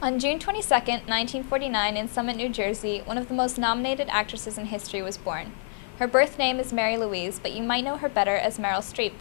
On June 22, 1949, in Summit, New Jersey, one of the most nominated actresses in history was born. Her birth name is Mary Louise, but you might know her better as Meryl Streep.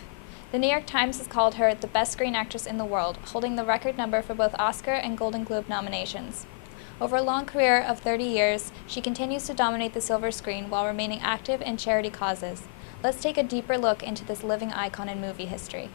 The New York Times has called her the best screen actress in the world, holding the record number for both Oscar and Golden Globe nominations. Over a long career of 30 years, she continues to dominate the silver screen while remaining active in charity causes. Let's take a deeper look into this living icon in movie history.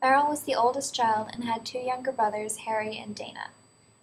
Meryl was the oldest child and had two younger brothers, Harry and Dana.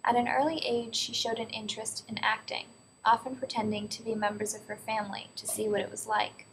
At an early age, she showed an interest in acting, often pretending to be members of her family to see what it was like.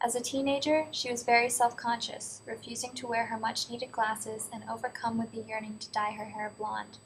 As a teenager, she was very self-conscious, refusing to wear her much-needed glasses and overcome with the yearning to dye her hair blonde.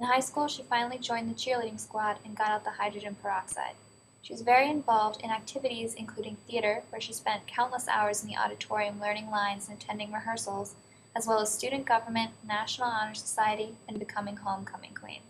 In high school, she finally joined the cheerleading squad and got out the hydrogen peroxide. She was very involved in activities including theater, where she spent countless hours in the auditorium learning lines and attending rehearsals, as well as student government, National Honor Society, and becoming homecoming queen.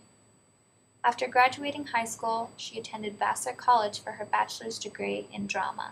After graduating high school, she attended Vassar College for her bachelor's degree in drama.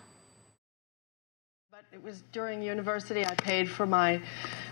But it was during university I paid for my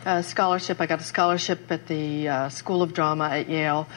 uh, scholarship. I got a scholarship at the uh, School of Drama at Yale,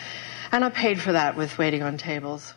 and I paid for that with waiting on tables.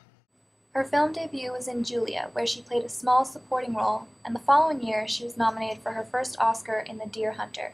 Her film debut was in Julia, where she played a small supporting role, and the following year she was nominated for her first Oscar in The Deer Hunter.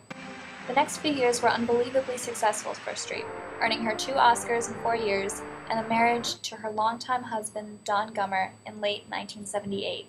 The next few years were unbelievably successful for Streep, earning her two Oscars in four years and a marriage to her longtime husband, Don Gummer, in late 1978.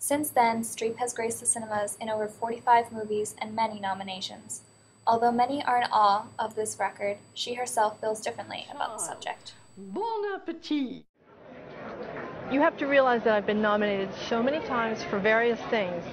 Since then, Streep has graced the cinemas in over 45 movies and many nominations. Although many are in awe of this record, she herself feels differently about the subject. Bon appetit! You have to realize that I've been nominated so many times for various things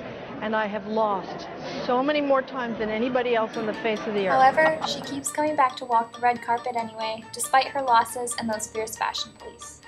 and I have lost so many more times than anybody else on the face of the earth. However, she keeps coming back to walk the red carpet anyway, despite her losses and those fierce fashion police.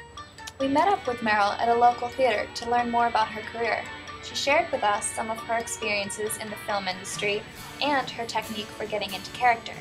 We met up with Meryl at a local theater to learn more about her career. She shared with us some of her experiences in the film industry and her technique for getting into character.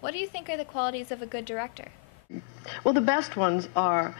What do you think are the qualities of a good director? Well, the best ones are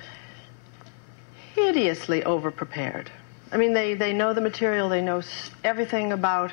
hideously over-prepared. I mean, they, they know the material, they know everything about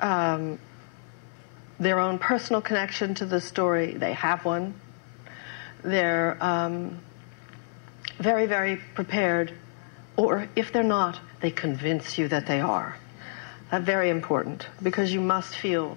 um, their own personal connection to the story. They have one. They're um, very, very prepared. Or if they're not, they convince you that they are. That's very important because you must feel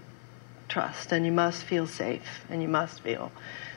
trust and you must feel safe and you must feel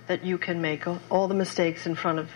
that you can make all the mistakes in front of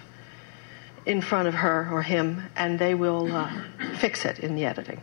in front of her or him, and they will uh, fix it in the editing.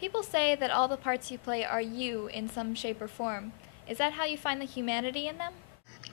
People say that all the parts you play are you in some shape or form. Is that how you find the humanity in them?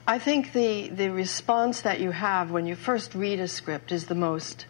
I think the, the response that you have when you first read a script is the most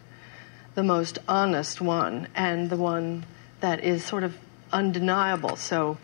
the most honest one and the one that is sort of undeniable. So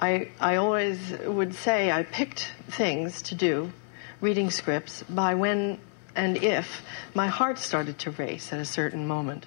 I I always would say I picked things to do reading scripts by when and if my heart started to race at a certain moment.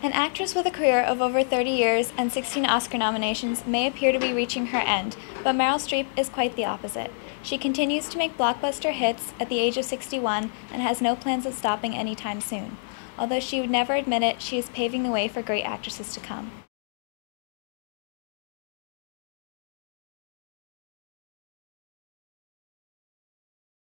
An actress with a career of over 30 years and 16 Oscar nominations may appear to be reaching her end, but Meryl Streep is quite the opposite. She continues to make blockbuster hits at the age of 61 and has no plans of stopping anytime soon. Although she would never admit it, she is paving the way for great actresses to come.